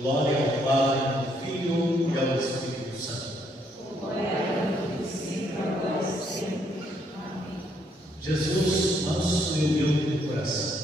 Glória ao Pai, ao Filho e ao Espírito Santo. Jesus, manso e humilde de coração.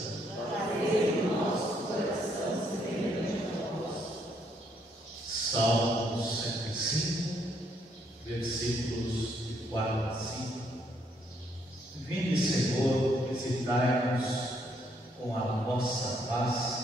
Salmo 105, versículos de 4 a 5. Vinde, Senhor, visitai-nos com a vossa paz,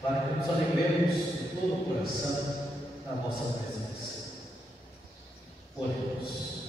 para que nos alegremos de todo o coração na vossa presença. Oremos.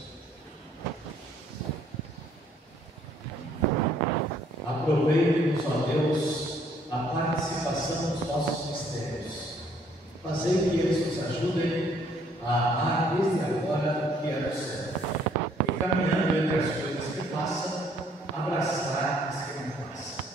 Aproveite-nos, ó Deus, a participação nos nossos mistérios. Fazei que eles nos ajudem a amar desde agora o que é do céu. E caminhando entre as coisas que passam, abraçar as que não passam.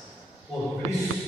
Por Cristo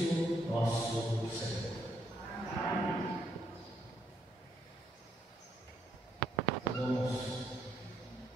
nosso Senhor. Vamos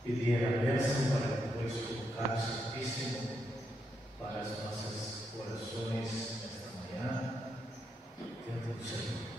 pedir a bênção para depois colocar o Santíssimo para as nossas orações nesta manhã, dentro do Senhor.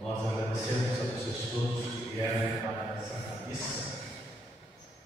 Nós agradecemos a vocês todos que vieram para a Santa Missa.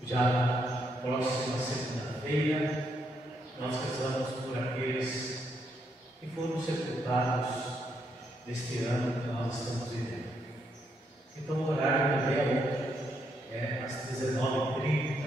Já na próxima segunda-feira, nós rezamos por aqueles que foram sepultados neste ano que nós estamos vivendo. Então, o horário também é é às 19h30,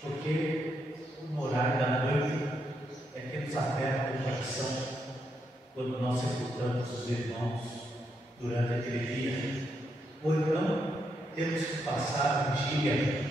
porque o horário da noite é que nos aperta o coração quando nós sepultamos os irmãos durante aquele dia. Ou então, temos que passar a vigília,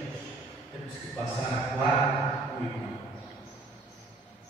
temos que passar a guarda do irmão.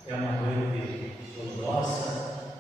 É uma noite dolorosa,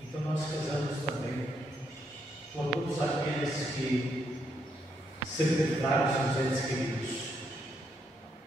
então nós rezamos também por todos aqueles que sepultaram seus entes queridos.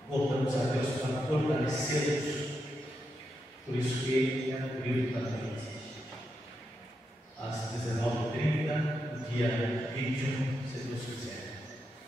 Voltamos a Deus para fortalecê-los. Por isso que é no período da noite. Às 19h30, no dia 21, se Deus quiser,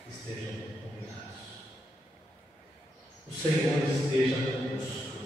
estejam convidados. O Senhor esteja conosco.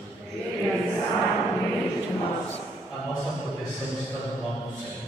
A nossa proteção está no nome do Senhor.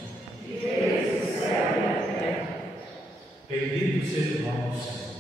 Bendito seja o nome do Senhor.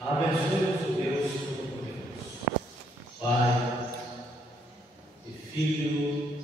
Abençoe-nos o Deus Todo-Poderoso, Pai e Filho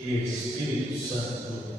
e Espírito Santo.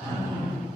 Amém.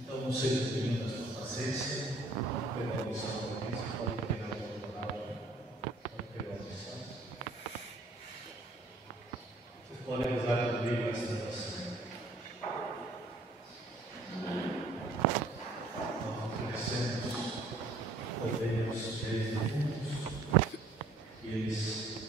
Então, seja bem-vindo sua paciência. Pegar a missão mim, você pode pegar outro lado. Pode pegar a missão. Vocês podem usar comigo essa oração. Nós oferecemos podemos eles juntos e eles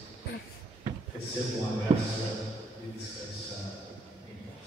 recebam a graça de descansar em paz.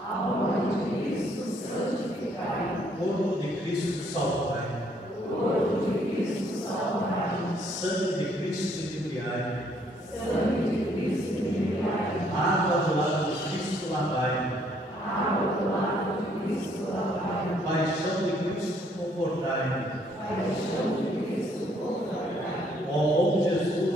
Alma de Cristo santificada. Corpo de Cristo salvai.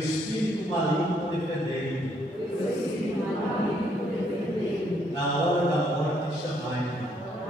Espírito maligno defendei. O Espírito maligno defendei. Na hora da morte chamai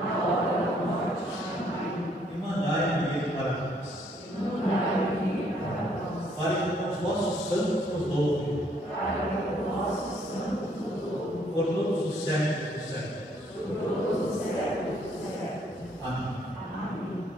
Na hora da morte chamai E mandai-me para nós. E mandai-me para nós. Para que os vossos santos nos louvem. Para que os vossos santos nos. Por todos os séculos dos séculos. Por todos os séculos dos séculos. Amém. Amém.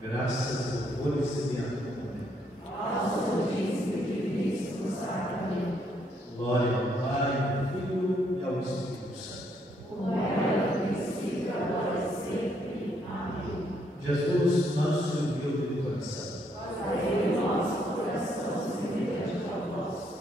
Graças e louvores e Jesus, manso e humilde de coração. Fazei nosso coração semelhante ao vosso.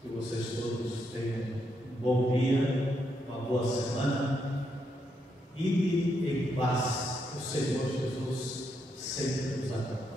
Que vocês todos tenham um bom dia, uma boa semana. E em paz. O Senhor Jesus sempre nos acompanha.